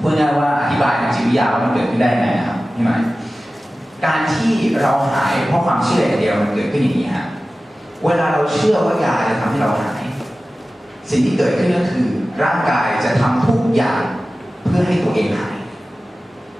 พูดง่ายว่าอธิบายทางจิตวิทยาว่ามันเกิดขึ้นได้ยังไงนะครับพี่หมายการที่เราหายเพราะความเชื่ออย่างเดียวมันเกิดขึ้นอย่างนี้ฮะเวลาเราเชื่อว่ายาจะทำให้เราหาย สิ่งที่เกิดขึ้นก็คือ ร่างกายจะทำทุกอย่างเพื่อให้ตัวเองหาย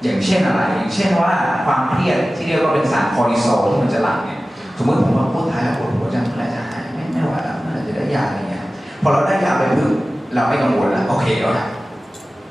อย่างเช่นอะไร อย่างเช่นว่าความเครียดที่เรียกว่าเป็นสารคอร์ติซอลที่มันจะหลั่งเนี่ยสมมติผมว่าพูดท้ายปวดหัวจังเมื่อไรจะหายไม่ไม่ไหวแล้วเมื่อไรจะได้ยาอะไรเงี้ยพอเราได้ยาไปพึ่งเราไม่กังวลแล้วโอเคแล้วนะ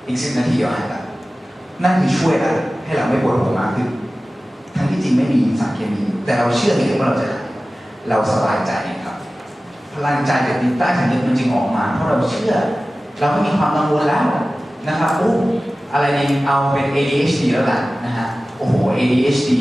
อีกสิบนาทีเดี๋ยวหายละนั่นคือช่วยล้วให้เราไม่ปวดหัวมากขึ้นทั้งที่จริงไม่มีสารเคมี แต่เราเชื่อเองว่าเราจะหายเราสบายใจครับ พลังใจจากดินใต้สำนึกมันจึงออกมา เพราะเราเชื่อ เราไม่มีความกังวลแล้วนะครับโอ้อะไรในเอาเป็น ADHD แล้วกันนะฮะโอ้โห ADHD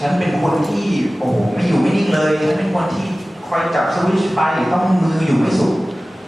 ฉันเป็นคนที่โอ้โหไม่อยู่ไม่นิ่งเลยฉันเป็นคนที่คอยจับสวิตช์ไฟต้องมืออยู่ไม่สุด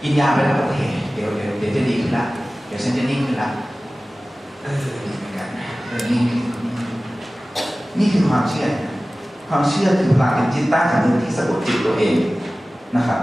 กินยาไปแล้วโอเคเดี๋ยวเดี๋ยวเดี๋ยวจะดีขึ้นละ ดี๋ยวฉันจะนิ่งขึ้นละเออดีเหมือนกันเออนิ่งขึ้นนี่คือความเชื่อ ความเชื่อคือพลังจิตใต้สำนึกที่สะกดจิตตัวเองนะครับ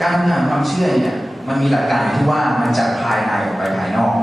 การทำงานความเชื่อเนี่ยมันมีหลักการที่ว่ามันจากภายในออกไปภายนอก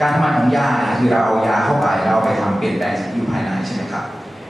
การทำงานของยาเนี่ยคือเราเอายาเข้าไปเราไปทำเปลี่ยนแปลงสิ่งที่อยู่ภายในใช่ไหมครับ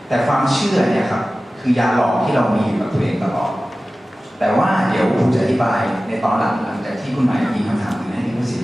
แต่ความเชื่อเนี่ยครับคือยาหลอกที่เรามีอยู่กับตัวเองตลอดแต่ว่าเดี๋ยวผมจะอธิบายในตอนหลังหลังจากที่คุณหมายมีคำถาม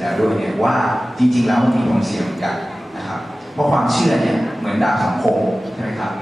แล้วด้วยเนี่ยว่าจริง ๆ แล้วมันมีผลเสียเหมือนกันนะครับ เพราะความเชื่อเนี่ยเหมือนดาบสังคมใช่ไหมครับ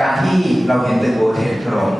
การที่เราเห็นตึกโอเทสถล่ม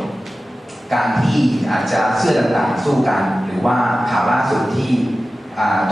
การที่อาจจะเสื้อต่างๆสู้กัน หรือว่าข่าวล่าสุดที่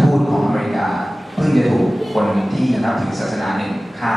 ทูตของอเมริกาเพิ่งจะถูกคนที่นับถือศาสนาหนึ่งฆ่า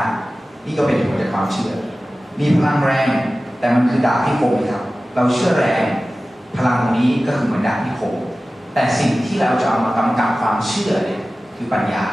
นี่ก็เป็นผลจากความเชื่อ มีพลังแรง แต่มันคือดาบที่คมครับ เราเชื่อแรง พลังตรงนี้ก็คือเหมือนดาบที่คม แต่สิ่งที่เราจะเอามากำกับความเชื่อเนี่ยคือปัญญา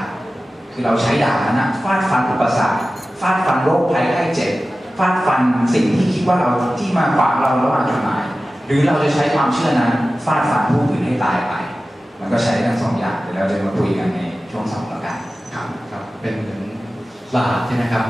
คือเราใช้ดาบนั้นนะฟาดฟันอุปสรรคฟาดฟันโรคภัยไข้เจ็บฟาดฟันสิ่งที่คิดว่าเราที่มาขวางเราแล้วมาทำลายหรือเราจะใช้ความเชื่อนั้นฟาดฟันผู้อื่นให้ตายไป มันก็ใช้ทั้งสองอย่างเดี๋ยวเราจะมาคุยกันในช่วงสองแล้วกันครับครับเป็นเหมือนศาสตร์ใช่ไหมครับ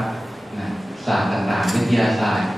นะศาสตร์ต่างๆวิทยาศาสตร์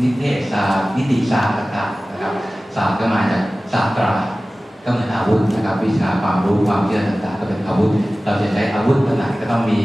นิเทศศาสตร์นิติศาสตร์ต่างๆนะครับศาสตร์ก็มาจากศาสตรา ก็เหมือนอาวุธนะครับ วิชาความรู้ความเชื่อต่างๆ ก็เป็นอาวุธ เราจะใช้อาวุธเท่าไหร่ก็ต้องมี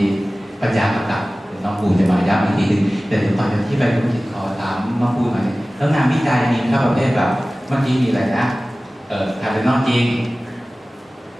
ปัญญากำกับเดี๋ยวน้องปูจะมาย้ำอีกทีหนึงแต่เดี๋ยวก่อนจะที่ไปผมจะขอถามน้องปูหน่อยแล้วงานวิจัยมีไหมครับประเภทแบบเมื่อกี้มีอะไรนะเอ่อทำเป็นนอกจริง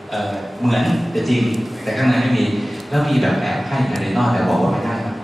เอ่อเหมือนแต่จริง แต่ข้างในไม่มีแล้วมีแบบแอบให้คาเดนอลแต่บอกว่าไม่ได้ครับ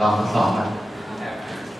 ลองทดสอบมัน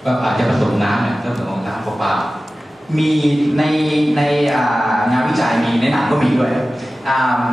ก็อาจจะผสมน้ำเนี่ยแล้วผสมน้ำเปล่า มีในในงานวิจัยมีในหนังก็มีด้วย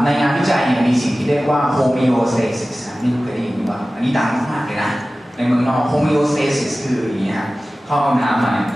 ในงานวิจัยเนี่ยมีสิ่งที่เรียกว่า homeostasis นะนี่เคยได้ยินไหมว่าอันนี้ดังมากเลยนะ ในเมืองนอก homeostasis คืออย่างนี้ฮะเขาเอาน้ำมาเนี่ย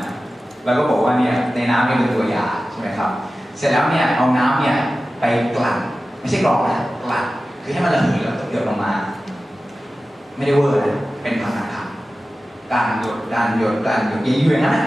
แล้วก็บอกว่าเนี่ยในน้ำเนี่ยเป็นตัวยาใช่ไหมครับ เสร็จแล้วเนี่ยเอาน้ำเนี่ยไปกลั่นไม่ใช่กรอกนะกลั่นคือให้มันระเหยแล้วก็หยดลงมา ไม่ได้เวอร์นะเป็นพลังธรรมการหยดการหยดการหยดอย่างนี้อยู่อย่างนั้น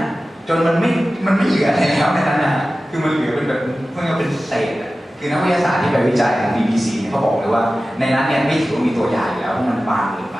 จนมันไม่มันไม่เหลืออะไรแล้วในนั้นนะคือมันเหลือเป็นแบบเพื่อนเป็นเศษอะคือนักวิทยาศาสตร์ที่ไปวิจัยของ BBC เนี่ยเขาบอกเลยว่า ในนั้นเนี่ยไม่ถือว่ามีตัวยาอยู่แล้วเพราะมันบางเกินไป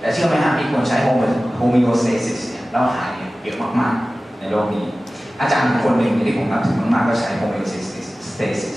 แต่เชื่อไหมฮะมีคนใช้โฮมิโอเตซิสเนี่ยแล้วหายเนี่ยเยอะมากๆ ในโลกนี้ อาจารย์คนหนึ่งที่ผมนับถือมากๆก็ใช้โฮมิโอเตซิส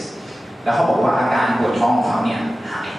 แล้วเขาบอกว่าอาการปวดท้องของเขาเนี่ยหาย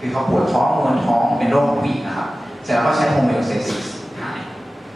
คือเขาปวดท้องมวนท้องเป็นโรคของผู้หญิงนะครับเสร็จแล้วก็ใช้โฮมิโอเตซิสหาย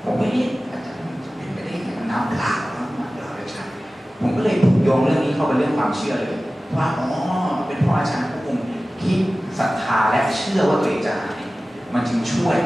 ผมไม่ น้ำเปล่าแล้วมันเราจะใช้ผมก็เลยผูกโยงเรื่องนี้เข้าเป็นเรื่องความเชื่อเลยว่าอ๋อเป็นเพราะอาจารย์ผู้คุมคิดศรัทธาและเชื่อว่าตัวเองจะหายมันจึงช่วย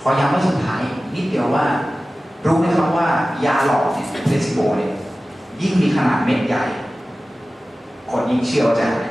ขอย้ำไว้สุดท้ายนิดเดียวว่า รู้ไหมครับว่ายาหลอกเนี่ยเพลซิโบเนี่ยยิ่งมีขนาดเม็ดใหญ่คนยิ่งเชื่อว่าจะหาย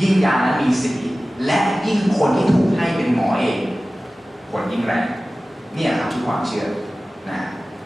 ยิ่งยานั้นมีสิทธิ์และยิ่งคนที่ถูกให้เป็นหมอเองคนยิ่งแรงเนี่ยครับคือความเชื่อนะ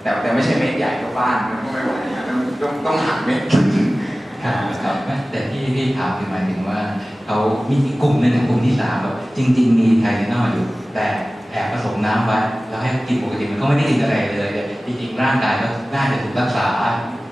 แต่แต่ไม่ใช่เม็ดใหญ่ก็บ้านมันก็ไม่ไหวนะต้องต้องต้องหักเม็ดครับแต่ที่ที่ถามคือหมายถึงว่าเขามีกลุ่มนึงกลุ่มที่สามแบบจริง ๆ มีไทเดนอลอยู่ แต่แอบผสมน้ำไว้แล้วให้กินปกติมันก็ไม่ได้กินอะไรเลยจริงๆร่างกายก็น่าจะถูกรักษา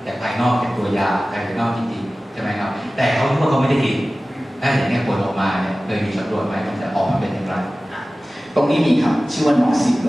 จากภายนอกเป็นตัวยาไทเดนอลจริงๆใช่ไหมครับ แต่เขาคิดว่าเขาไม่ได้กินถ้าอย่างนี้ผลออกมาเนี่ยเคยมีสำรวจไหมมันจะออกมาเป็นอย่างไรตรงนี้มีครับชื่อว่านอซิโล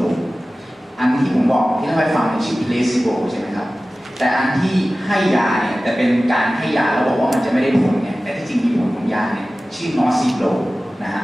อันที่ผมบอกที่ท่านไปฟังเนี่ยชื่อ placebo ใช่ไหมครับ แต่อันที่ให้ยาเนี่ยแต่เป็นการให้ยาแล้วบอกว่ามันจะไม่ได้ผลเนี่ยแต่ที่จริงมีผลของยาเนี่ยชื่อนอซิโลนะฮะ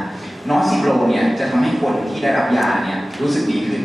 นอซิโปรเนี่ยจะทำให้คนที่ได้รับยาเนี่ยรู้สึกดีขึ้น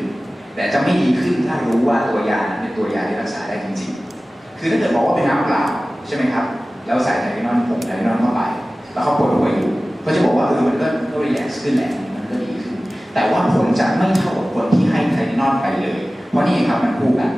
แต่จะไม่ดีขึ้นถ้ารู้ว่าตัวยานั้นเป็นตัวยาที่รักษาได้จริงๆ คือถ้าเกิดบอกว่าเป็นน้ำเปล่าใช่ไหมครับแล้วใส่ไทฟินอลผงไทฟินอลเข้าไป แล้วเขาปวดหัวอยู่ก็จะบอกว่าเออมันก็ก็รีแลกซ์ขึ้นแหละมันก็ดีขึ้นแต่ว่าผลจะไม่เท่ากับคนที่ นอลไปเลย เพราะนี่ครับมันคู่กัน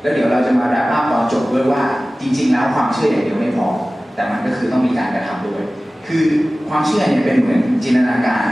แล้วเดี๋ยวเราจะมาแรปอัพตอนจบด้วยว่าจริง ๆ แล้วความเชื่ออย่างเดียวไม่พอ แต่มันก็คือต้องมีการกระทำด้วย คือความเชื่อเนี่ยเป็นเหมือนจินตนาการ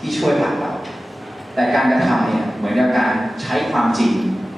ที่ช่วยผลักเรา แต่การกระทำเนี่ยเหมือนกับการใช้ความจริง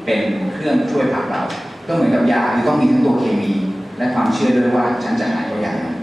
เป็นเครื่องช่วยผลักเรา ก็เหมือนกับยาคือต้องมีทั้งตัวเคมี และความเชื่อด้วยว่าฉันจะหายก็อย่างนั้น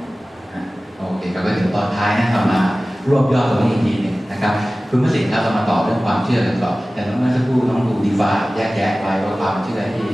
โอเคครับก็ถึงตอนท้ายนะครับมารวบยอดตรงนี้อีกทีหนึ่งนะครับ คุณประสิทธิ์ครับเรามาต่อเรื่องความเชื่อกันต่อแต่น้องเมื่อสักครู่น้องดูดีฟาแยกแยะไว้ว่าความเชื่อที่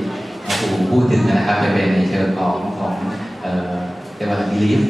น้องดูพูดถึงนะครับจะเป็นในเชิงของของเอ่อเรียกว่า belief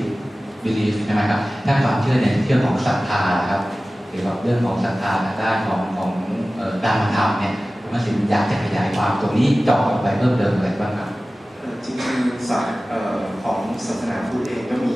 belief ใช่ไหมครับถ้าความเชื่อเนี่ยเชื่อของศรัทธาครับเกี่ยวกับเรื่องของศรัทธาด้านของของเอ่อการมาทำเนี่ยคุณประสิทธิ์อยากจะขยายความตรงนี้เจาะออกไปเพิ่มเติมอะไรบ้างครับจริงๆศาสตร์เอ่อของศาสนาพุทธเองก็มี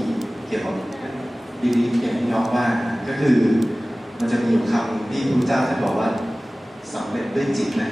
เกี่ยวกับบีลีฟอย่างที่น้องว่าก็คือ มันจะมีอยู่คำที่พระเจ้าท่านบอกว่าสำเร็จด้วยจิตนะ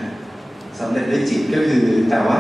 สำเร็จด้วยจิตก็คือแต่ว่า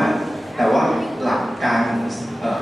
แต่ว่าหลักการของ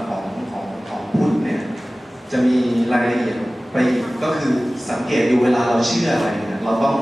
ของของของพุทธเนี่ยจะมีรายละเอียดไปก็คือสังเกตดูเวลาเราเชื่ออะไรเนี่ยเราต้อง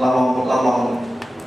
เราลองเราลอง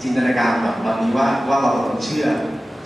จินตนาการแบบวันนี้ว่าว่าเราเชื่อ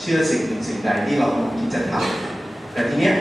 เชื่อสิ่งหนึ่งสิ่งใดที่เราคิดจะทำแต่ทีเนี้ย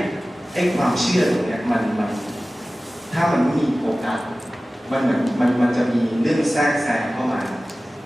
ไอ้ความเชื่อตรงเนี้ยมันมันถ้ามันไม่มีโอกาส มันเหมือนมันมันจะมีเรื่องแทรกแซงเข้ามา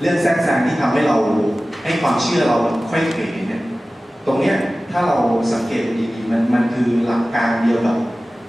เรื่องแทรกแซงที่ทำให้เราให้ความเชื่อเราค่อยเขวเนี่ยตรงเนี้ยถ้าเราสังเกตดีๆมันมันคือหลักการเดียวกับ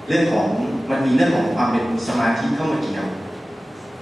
เรื่องของมันมีเรื่องของความเป็นสมาธิเข้ามาเกี่ยว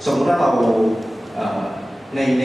สมมติว่าเราในใน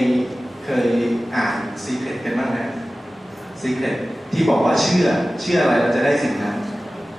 เคยอ่านซีเครตกันบ้างไหมซีเครตที่บอกว่าเชื่อเชื่ออะไรเราจะได้สิ่งนั้น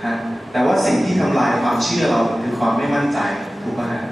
ฮะแต่ว่าสิ่งที่ทำลายความเชื่อเราคือความไม่มั่นใจถูกป่ะฮะ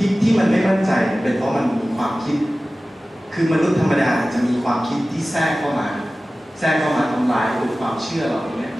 ที่ที่มันไม่มั่นใจเป็นเพราะมันมีความคิด คือมนุษย์ธรรมดาจะมีความคิดที่แทรกเข้ามา แทรกเข้ามาทำลายความเชื่อเราเนี่ย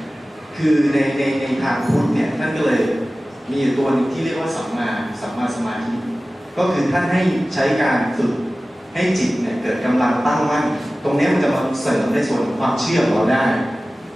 คือในในในทางพุทธเนี่ยท่านก็เลยมีตัวนึงที่เรียกว่าสัมมาสัมมาสมาธิก็คือท่านให้ใช้การฝึกให้จิตเนี่ยเกิดกำลังตั้งมั่นตรงนี้มันจะมาเสริมในส่วนของความเชื่อของเราได้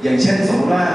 อย่างเช่นสมมติว่า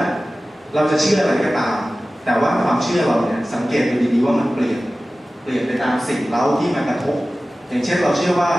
เราจะเชื่ออะไรก็ตาม แต่ว่าความเชื่อเราเนี่ยสังเกตดูดีๆว่ามันเปลี่ยน ลี่ยนไปตามสิ่งเร้าที่มากระทบ อย่างเช่นเราเชื่อว่า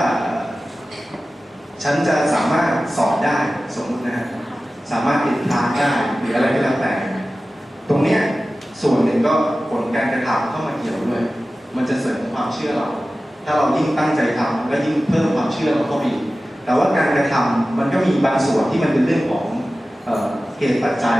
ฉันจะสามารถสอบได้สมมตินะฮะสามารถติดทางได้หรืออะไรก็แล้วแต่ ตรงเนี้ยส่วนหนึ่งก็ผลการกระทำเข้ามาเกี่ยวด้วยมันจะเสริมความเชื่อเรา ถ้าเรายิ่งตั้งใจทำก็ยิ่งเพิ่มความเชื่อเราเข้าไปแต่ว่าการกระทำมันก็มีบางส่วนที่มันเป็นเรื่องของเอเหตุปัจจัย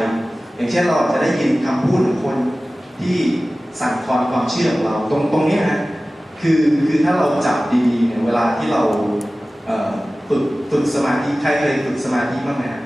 อย่างเช่นเราอาจจะได้ยินคำพูดของคนที่ สั่นคลอนความเชื่อของเราตรงตรงนี้ฮะคือคือถ้าเราจับดีๆเนี่ยเวลาที่เราฝึกฝึกสมาธิใครเคยฝึกสมาธิบ้างไหมฮะ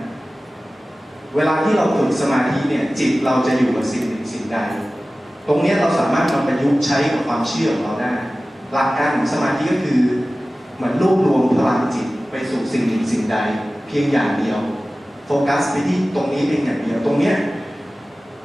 เวลาที่เราฝึกสมาธิเนี่ยจิตเราจะอยู่กับสิ่งหนึ่งสิ่งใด ตรงนี้เราสามารถมาประยุกต์ใช้กับความเชื่อของเราได้ หลักการของสมาธิก็คือเหมือนรวบรวมพลังจิตไปสู่สิ่งหนึ่งสิ่งใด เพียงอย่างเดียว โฟกัสไปที่ตรงนี้เพียงอย่างเดียวตรงเนี้ย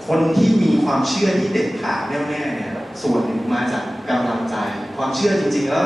คนที่มีความเชื่อที่เด็ดขาดแน่วแน่เนี่ยส่วนหนึ่งมาจากกำลังใจ ความเชื่อจริงๆแล้ว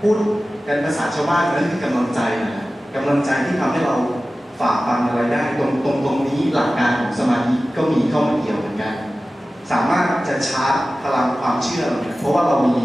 พูดกันภาษาชาวบ้านก็คือกำลังใจนะกำลังใจที่ทำให้เราฝ่าฟันอะไรได้ ตรงตรงตรงนี้หลักการของสมาธิก็มีเข้ามาเกี่ยวเหมือนกัน สามารถจะชาร์จพลังความเชื่อ เพราะว่าเรามี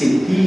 จิตที่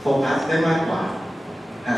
โฟกัสได้มากกว่าอะ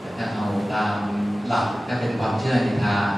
แต่ถ้าเอาตามหลักถ้าเป็นความเชื่อในทาง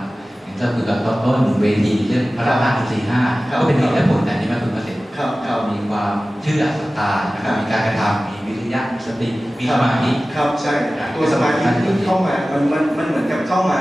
อย่างที่เราคุยกับต้นต้นเวทีเรื่องพระราชสี่ห้าก็เป็นเหตุและผลแต่นี้มาถึงเปอร์เซ็นต์ครับครับมีความเชื่อศรัทธานะครับมีการกระทำมีวิริยะมีสติมีสมาธิครับใช่ตัวสมาธิที่เข้ามามันมันมันเหมือนกับเข้ามา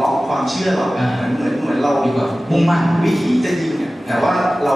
ล็อกความเชื่อเราอ่าเหมือนเหมือนเหมือนเรามีความมุ่งมั่นวิถีจะยิงเนี่ยแต่ว่าเรา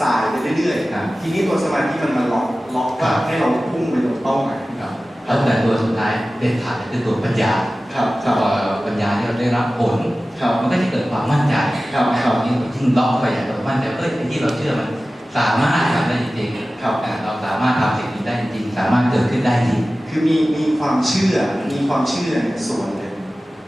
สายไปเรื่อยครับๆทีนี้ตัวสมาธิมันมาล็อกล็อกว่าให้เราพุ่งไปตรงเป้าหมายครับแล้วแต่ตัวสุดท้ายเด็ดขาดคือตัวปัญญา ครับคพรับอปัญญาที่เราได้รับผลครับมันก็จะเกิดความมั่นใจครับครับนี่ยิ่งล็อกไปอย่างเรามั่นใจว่าเอ้ยไอ้ที่เราเชื่อมันสามารถทำได้จริงๆครับอ่าเราสามารถทำสิ่งนี้ได้จริงๆสามารถเกิดขึ้นได้จริงคือมีมีความเชื่อมีความเชื่อเนี่ยส่วนหนึ่ง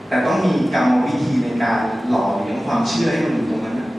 แต่ต้องมีกรรมวิธีในการหล่อเลี้ยงความเชื่อให้มันอยู่ตรงนั้นนะ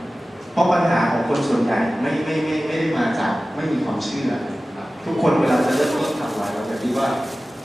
เพราะปัญหาของคนส่วนใหญ่ไม่ไม่ไม่ไม่ได้มาจากไม่มีความเชื่อทุกคนเวลาจะเริ่มต้นทำอะไรเราจะคิดว่า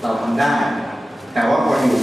เราทำได้ แต่ว่าพออยู่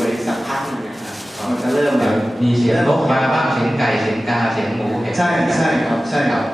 มันจะเริ่มแบบมีเสียงนกมาบ้างเสียงไก่เสียงกาเสียงหมูเห็นใช่ใช่ครับใช่ครับ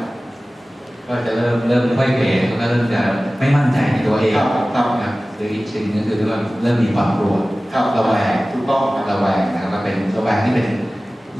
ก็จะเริ่มเริ่มค่อยเบรแล้วก็เริ่มจะไม่มั่นใจในตัวเองครับครับนะครับหรืออีกสิ่งหนึงคือเริ่มเริ่มมีความกลัวครับระแวงถูกต้องครับระแวงนะครับก็เป็นระแวงที่เป็น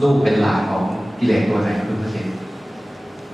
ลูกเป็นหลานของกิเลสตัวไหนคุณพระสิทธิ์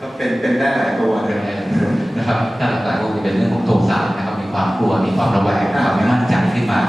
ก็เป็นเป็นได้หลายตัวเลเป็ยนอะไรนะครับถ้าหลักๆก็คือเป็นเรื่องของโทสะนะครับ มีความกลัวมีความระแวงความไม่มั่นใจขึ้นมา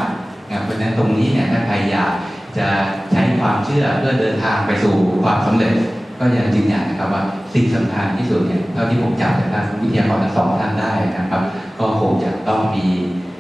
นะครับเพราะฉะนั้นตรงนี้เนี่ยถ้าใครอยาก จะใช้ความเชื่อเพื่อเดินทางไปสู่ความสำเร็จ ก็ยังยืนยันนะครับว่าสิ่งสำคัญที่สุดเนี่ยเท่าที่ผมจับจากท่านวิทยากรทั้งสองท่านได้นะครับ ก็คงจะต้องมี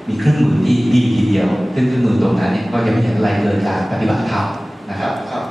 มีเครื่องมือที่ดีทีเดียว ซึ่งเครื่องมือตรงนั้นเนี่ยก็จะไม่ใช่อะไรเกินการปฏิบัติธรรมนะครับครับ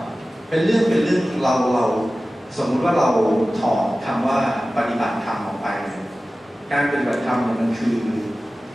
เป็นเรื่องเป็นเรื่องเราเราสมมุติว่าเราถอดคำว่าปฏิบัติธรรมออกไป การปฏิบัติธรรมเนี่ยมันคือ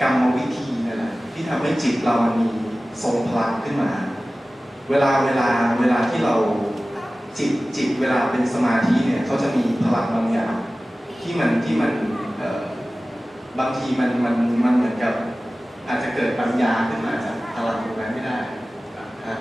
กรรมวิธีนั่นแหละที่ทำให้จิตเรามันมีทรงพลังขึ้นมา เวลาเวลาเวลาที่เราจิตจิตเวลาเป็นสมาธิเนี่ยเขาจะมีพลังบางอย่างที่มันที่มันเอ่อบางทีมันมันมันเหมือนกับ อาจจะเกิดปัญญาขึ้นมาจากพลังตรงนั้นไม่ได้ครับ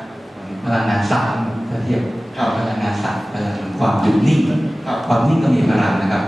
พลังงานสัตว์ถ้าเทียบครับพลังงานสัตว์พลังความหยุดนิ่งครับความนิ่งก็มีพลังนะครับ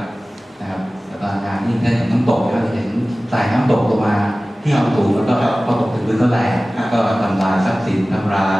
นะครับแต่พลังงานนิ่งถ้าอย่างน้ำตกเราจะเห็นสายน้ำตกลงมาที่ความสูงแล้วก็ครับพอตกถึงพื้นก็แรงครับก็ทำลายทรัพย์สินทำลาย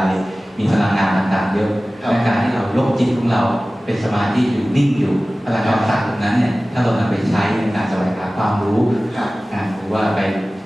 มีพลังงานต่างๆเยอะครับในการที่เรายกจิตของเราเป็นสมาธิอยู่นิ่งอยู่พลังงานสัตว์ตรงนั้นเนี่ยถ้าเรานำไปใช้ในการแสวงหาความรู้ครับอ่าหรือว่าไป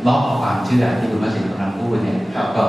ล็อกความเชื่อที่คุณพระสิทธิ์กำลังพูดเนี่ยครับก็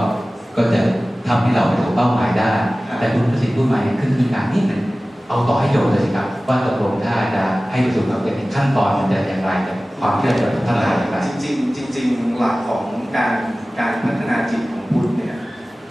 ก็จะทำให้เราไปถึงเป้าหมายได้ครับแต่คุณพระสิทธิ์พูดมาเนี่ยขึ้นคือการนิดหนึ่งเอาต่อให้โยนเลยสิครับว่าตกลงถ้าจะให้ประสบความสำเร็จขั้นตอนมันจะอย่างไรแต่ความเชื่อจะพัฒนาอย่างไรจริงๆจริงๆหลักของการการพัฒนาจิตของพุทธเนี่ย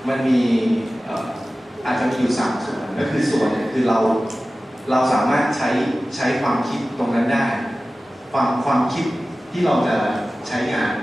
มันมีเอาจจะมีอยู่สามส่วนก็คือส่วนหนึ่งคือเราเราสามารถใช้ใช้ความคิดตรงนั้นได้ ความความคิดที่เราจะใช้งาน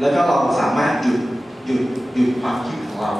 แล้วก็เราสามารถหยุดหยุดหยุดความคิดของเรา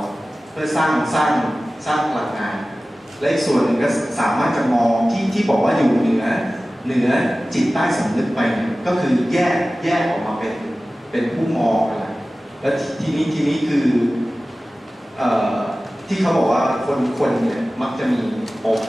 เพื่อสร้างสร้างสร้างพลังงาน และอีกส่วนหนึ่งก็สามารถจะมองที่ที่บอกว่าอยู่เหนือเหนือจิตใต้สำนึกไปก็คือแยกแยกออกมาเป็นเป็นผู้มองอะไรแล้วทีนี้ทีนี้คืออ ที่เขาบอกว่าคนคนเนี่ยมักจะมีปม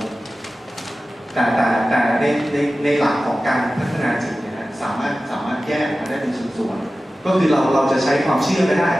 แต่แต่แต่ในในในหลักของการพัฒนาจิตเนี่ยสามารถสามารถแยกออกมาได้เป็นส่วนๆก็คือเราเราจะใช้ความเชื่อก็ได้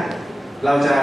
เราจะ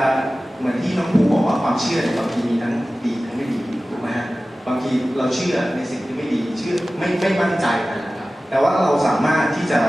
เหมือนที่น้องภูบอกว่าความเชื่อเนี่ยบางทีมีทั้งดีทั้งไม่ดีถูกไหมฮะบางทีเราเชื่อในสิ่งที่ไม่ดีเชื่อไม่ไม่มั่นใจนะครับแต่ว่าเราสามารถที่จะ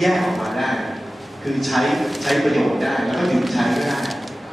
แยกออกมาได้ คือใช้ใช้ประโยชน์ได้แล้วก็หยุดใช้ก็ได้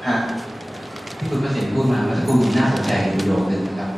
ฮะ คุณพระสิทธิ์พูดมาเมื่อสักครู่นี้น่าสนใจอยู่ประโยคนึงนะครับ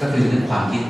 ก็คือเรื่องความคิด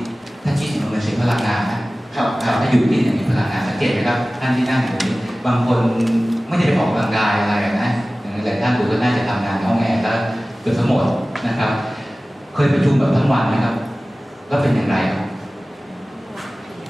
ถ้าคิดเนี่ยมันเป็นสิ่งพลังงานนะครับถ้าอยู่ที่เนี่ยมีพลังงานสังเกตไหมครับท่านที่นั่งอยู่นี้บางคนไม่ได้ไปออกกำลังกายอะไรนะอย่างหลายท่านดูก็น่าจะทำงานในห้องแอร์แล้วเกือบทั้งหมดนะครับ เคยประชุมแบบทั้งวันไหมครับ แล้วเป็นอย่างไรครับ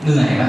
เหนื่อยไหม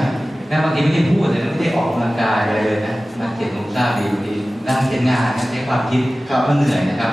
นะบางทีไม่ได้พูดเลยนะไม่ได้ออกกำลังกายอะไรเลยนะนักเขียนลงทราบดีบางทีนั่งเขียนงานนะใช้ความคิดครับมันเหนื่อยนะครับ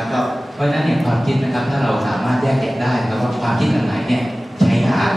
ค รับเพราะฉะนั้นเนี่ยความคิดนะครับ ถ้าเราสามารถแยกแยะได้นะครับว่าความคิดอันไหนเนี่ยใช้งาน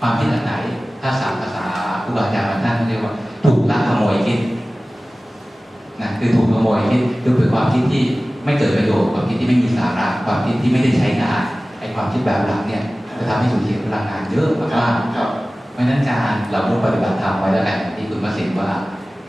ความคิดอันไหน ถ้าสามภาษาครูบาอาจารย์บางท่านเรียกว่า ถูกลักขโมยคิดนะคือถูกขโมยคิดคือเป็นความคิดที่ไม่เกิดประโยชน์ความคิดที่ไม่มีสาระความคิดที่ไม่ได้ใช้งานไอ้ความคิดแบบหลังเนี่ยจะทำให้สูญเสียพลังงานเยอะครัมากบๆครับเพราะฉะนั้นการเราต้องปฏิบัติธรรมไว้แล้วแหละที่คุณประสิทธิ์ว่า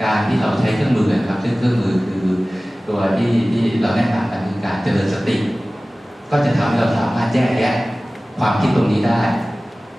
การที่เราใช้เครื่องมือนะครับซึ่งเครื่องมือคือตัวที่ที่เราแนะนำกันคือ การเจริญสติ ก็จะทำให้เราสามารถแยกแยะความคิดตรงนี้ได้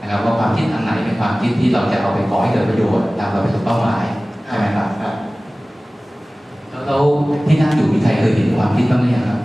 นะครับว่าความคิดอันไหนเป็นความคิดที่เราจะเอาไปก่อให้เกิดประโยชน์นำเราไปสู่เป้าหมายใช่ไหมครับครับแล้วแล้วที่นั่งอยู่มีใครเคยเห็นความคิดบ้างหรือยังครับ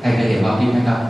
ใครเคยเห็นความคิดไหมครับ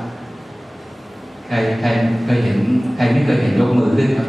ใครใครเคยเห็น ใครไม่เคยเห็นยกมือขึ้นครับ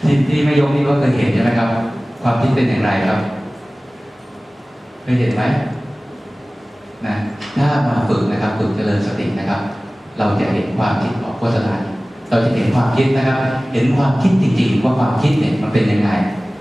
ที่ที่ไม่ยกนี่ก็เคยเห็นใช่ไหมครับ ความคิดเป็นอย่างไรครับ เคยเห็นไหมนะถ้ามาฝึกนะครับฝึกเจริญสตินะครับ เราจะเห็นความคิดของโฆษณาเราจะเห็นความคิดนะครับ เห็นความคิดจริงๆว่าความคิดเนี่ยมันเป็นยังไง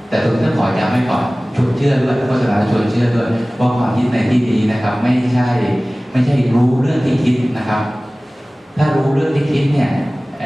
แต่ตรงนี้ต้องขอย้ำไว้ก่อนชวนเชื่อด้วยโฆษณาชวนเชื่อด้วยว่าความคิดในที่นี้นะครับ ไม่ใช่ ไม่ใช่รู้เรื่องที่คิดนะครับ ถ้ารู้เรื่องที่คิดเนี่ยไอ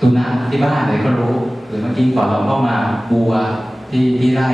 สุนัขที่บ้านเลยก็รู้ หรือเมื่อกี้ก่อนเราเข้ามาบัว ที่ที่ไร่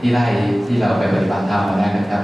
ที่ไร่ที่เราไปปฏิบัติธรรมมาแล้วนะครับ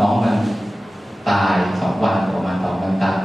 น้องมันตายสองวันประมาณสองวันตาย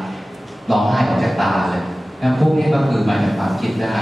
ร้องไห้ออกจากตาเลยนะพวกนี้ก็คือมาจากความคิดได้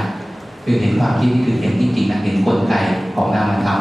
คือเห็นความคิดนี่คือเห็นจริงๆนะเห็นกลไกของนามธรรม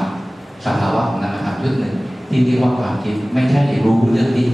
สภาวะของนามธรรมชุดหนึ่ง ที่เรียกว่าความคิดไม่ใช่รู้เรื่องที่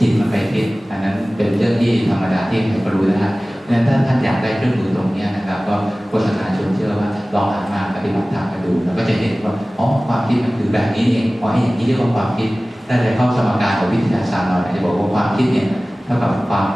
จิตมันไปคิดอันนั้นเป็นเรื่องที่ธรรมดาที่ใครก็รู้นะฮะดัง นั้นถ้าท่านอยากได้เครื่องมือตรงนี้นะครับ ก็โฆษณาชวนเชื่อว่าลองหันมาปฏิบัติธรรมกันดู แล้วก็จะเห็นว่าอ๋อความคิดมันคือแบบนี้เองอ๋ออย่างนี้เรียกว่าความคิดถ้าจะเข้าสมการของวิทยาศาสตร์หน่อยอาจจะบอกว่าความคิดเนี่ยเท่ากับความ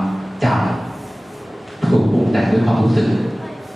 จำถูกปรุงแต่งด้วยความรู้สึก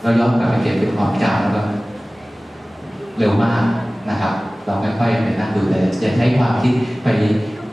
แล้วย้อนกลับไปเก็บเป็นความจำแล้วก็เร็วมากนะครับ เราไม่ค่อยไปนั่งดูแต่จะใช้ความคิดไป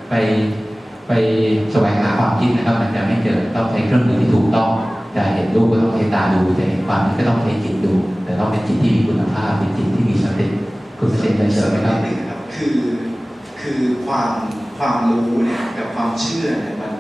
ไปไปแสวงหาความคิดนะครับมันจะไม่เจอต้องใช้เครื่องมือที่ถูกต้อง จะเห็นรูปก็ต้องใช้ตาดูจะเห็นความคิดก็ต้องใช้จิตดู แต่ต้องเป็นจิตที่มีคุณภาพเป็นจิตที่มีสติคุณเปอร์เซ็นต์เลยเสริมไหมครับครับคือคือความความรู้เนี่ยกับความเชื่อเนี่ยมัน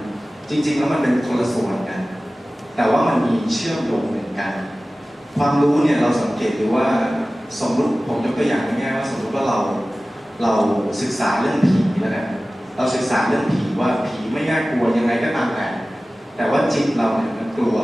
จริง ๆ แล้วมันเป็นคนละส่วนกัน แต่ว่ามันมีเชื่อมโยงเหมือนกัน ความรู้เนี่ยเราสังเกตดูว่าสมมติผมยกตัวอย่างง่ายๆว่าสมมติว่าเราเราศึกษาเรื่องผีแล้วกันเราศึกษาเรื่องผีว่าผีไม่น่ากลัวยังไงก็ แต่ว่าจิตเราเนี่ยมันกลัว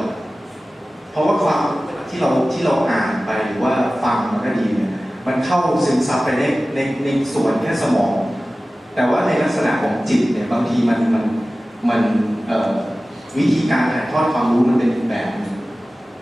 เพราะว่าความที่เราที่เราอ่านไปหรือว่าฟังมันก็ดีเนี่ยมันเข้าซึมซับไปในในในส่วนแค่สมอง แต่ว่าในลักษณะของจิตเนี่ยบางทีมันมันมันวิธีการถ่ายทอดความรู้มันเป็นอีกแบบหนึง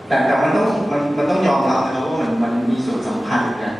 แต่แต่มันต้องมันมันต้องยอมรับนะครับว่ามันมันมีส่วนสัมพันธ์กัน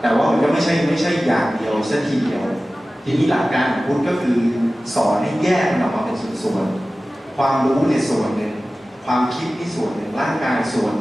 แต่ว่ามันก็ไม่ใช่ไม่ใช่อย่างเดียวสักทีเดียว ทีนี้หลักการของพุทธก็คือสอนให้แยกมันออกมาเป็นส่วนๆ ความรู้ในยส่วนหนึ่งความคิดนี่ส่วนหนึ่งร่างกายส่วน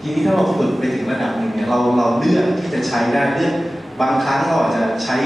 ทีนี้ถ้าเราฝึกไปถึงระดับหนึ่งเนี่ยเราเราเลือกที่จะใช้ได้เลือกบางครั้งเราอาจจะใช้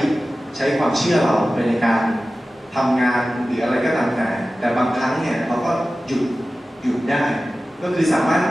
ใช้ความเชื่อเราไปในการทำงานหรืออะไรก็ตามแต่แต่บางครั้งเนี่ยเราก็หยุดหยุดได้ ก็คือสามารถ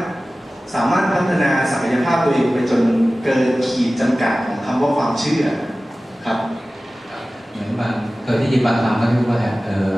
สามารถพัฒนาศักยภาพตัวเองไปจนเกินขีดจำกัดของคำว่าความเชื่อครับ เหมือนบางเคยที่ยินบางคำก็เรียกว่าเออ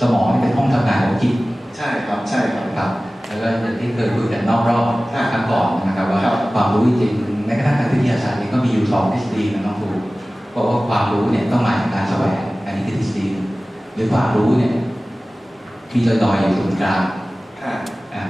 สมองนี่เป็นห้องทำงานของจิตใช่ครับใช่ครับครับแล้วก็อย่างที่เคยคุยกันนอกรอบครับครั้งก่อนนะครับว่าครับความรู้จริงๆแม้กระทั่งทางวิทยาศาสตร์เองก็มีอยู่สองทฤษฎีนะน้องครูบอกว่าความรู้เนี่ยต้องมาจากการแสวงอันนี้คือทฤษฎีหนึ่งหรือความรู้เนี่ยมีลอยๆอยู่ศูนย์กลางค่ะอะ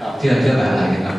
ครับเชื่อเชื่อแบบไหนกันครับ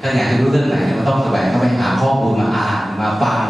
ถ้าอยากจะรู้เรื่องไหนเนี่ยมันต้องแสวงเข้าไปหาข้อมูลมาอ่านมาฟัง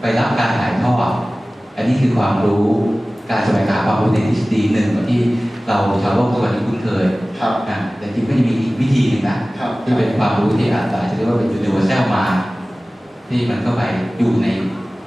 ไปรับการถ่ายทอดอันนี้คือความรู้ การแสวงหาความรู้ในทฤษฎีหนึ่งที่เราชาวโลกทุกวันนี้คุ้นเคยครับอะแต่จริงก็จะมีอีกวิธีหนึ่งนะครับที่เป็นความรู้ที่อาจจะเรียกว่าเป็น universal mind ที่มันก็ไปอยู่ใน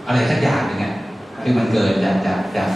อะไรสักอย่างหนึ่งอะที่มันเกินจากจากจาก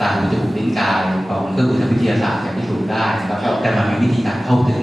ตาหูจมูกลิ้นกายของเครื่องมือทางวิทยาศาสตร์จะพิสูจน์ได้นะครับครับแต่มันมีวิธีการเข้าถึง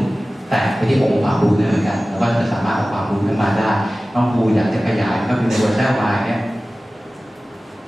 แต่ไปที่องค์ความรู้นั้นเหมือนกันแล้วก็จะสามารถเอาความรู้นั้นมาได้น้องครูอยากจะขยายก็เป็น universal mind เนี่ย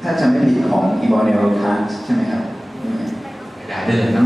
ถ้าจำไม่ผิดของอีบอเนลคานใช่ไหมครับขยายได้เลยนะ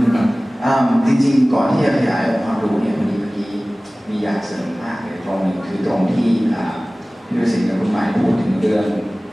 อ่าจริงๆ ก่อนที่จะขยายองค์ความรู้เนี่ยพอดีเมื่อกี้มีอยากเสริมมากเลยตรงหนึ่งคือตรงที่อ่าพี่ประสิทธิ์กับคุณหมายพูดถึงเรื่อง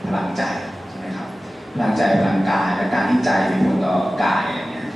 พลังใจใช่ไหมครับพลังใจพลังกายและการที่ใจมีผลต่อกายอะไรเงี้ย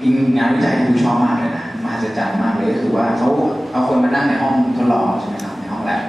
มีงานวิจัยที่ผมชอบมากเลยนะมหัศจรรย์มากเลยก็คือว่าเขาเอาคนมานั่งในห้องทดลองใช่ไหมครับในห้องแลบ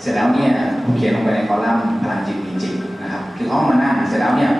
เสร็จแล้วเนี่ยผมเขียนลงไปในคอลัมน์พลังจิตมีจริงนะ คือเขาเอามานั่งเสร็จแล้วเนี่ย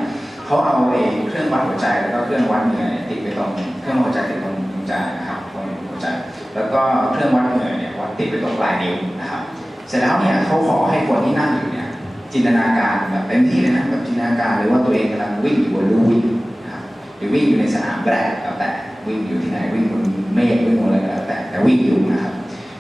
เขาเอาไอ้เครื่องวัดหัวใจแล้วก็เครื่องวัดเหงื่อยติดไปตรงเครื่องวัดหัวใจติดตรงหัวใจนะครับตรงหัวใจ แล้วก็เครื่องวัดเหงื่อเนี่ยวัดติดไปตรงปลายนิ้วนะครับ เสร็จแล้วเนี่ยเขาขอให้คนที่นั่งอยู่เนี่ยจินตนาการแบบเต็มที่เลยนะแบบจินตนาการเลยว่าตัวเองกำลังวิ่งอยู่บนลู่วิ่งนะครับหรือวิ่งอยู่ในสนามแบดแล้วแต่วิ่งอยู่ที่ไหนวิ่งบนเมฆวิ่งบนอะไรก็แล้วแต่แต่วิ่งอยู่นะครับ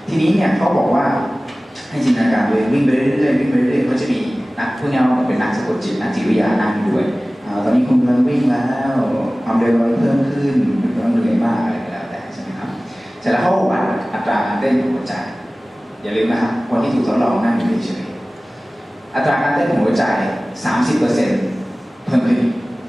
ทีนี้เนี่ยเขาบอกว่าให้จินตนาการตัวเองวิ่งไปเรื่อยๆวิ่งไปเรื่อยๆก็จะมี นักพวกนี้เราเป็นนักสะกดจิตนักจิตวิทยานั่งด้วยตอนนี้คุณกำลังวิ่งแล้วความเร็วเราเพิ่มขึ้นหรือว่าเหนื่อยมากอะไรก็แล้วแต่ใช่ไหมครับเสร็จแล้วเขาวัดอัตราการเต้นของหัวใจ อย่าลืมนะครับคนที่ถูกทดลองนั่งอยู่เฉยๆอัตราการเต้นของหัวใจ 30%เพิ่มขึ้น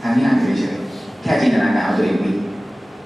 ทางที่นั่งอยู่เฉยๆแค่จินตนาการเอาตัวเองวิ่ง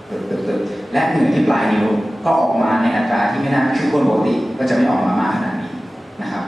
ตึบๆๆและเหงื่อที่ปลายนิ้วก็ออกมาในอัตราที่ไม่น่าคือคนปกติก็จะไม่ออกมามากขนาดนี้นะครับ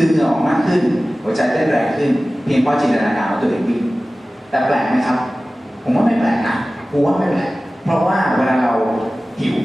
คือเหงื่อออกมากขึ้น หัวใจเต้นแรงขึ้น เพียงเพราะจินตนาการเอาตัวเองวิ่งแต่แปลกไหมครับ ผมว่าไม่แปลกนะผมว่าไม่แปลกเพราะว่าเวลาเราหิว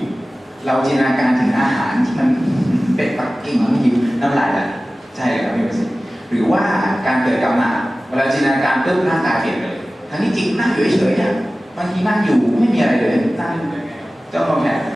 เราจินตนาการถึงอาหารที่มันเป็นปักกิ่งมันหิวน้ำลายไหลใช่เลยครับพี่ประสิทธิ์หรือว่าการเกิดกรรมะเวลาจินตนาการปุ๊บร่างกายเปลี่ยนเลยทั้งที่จริงนั่งอยู่เฉยๆเนี่ยบางทีนั่งอยู่ไม่มีอะไรเลยนั่งเจ้าของเนี่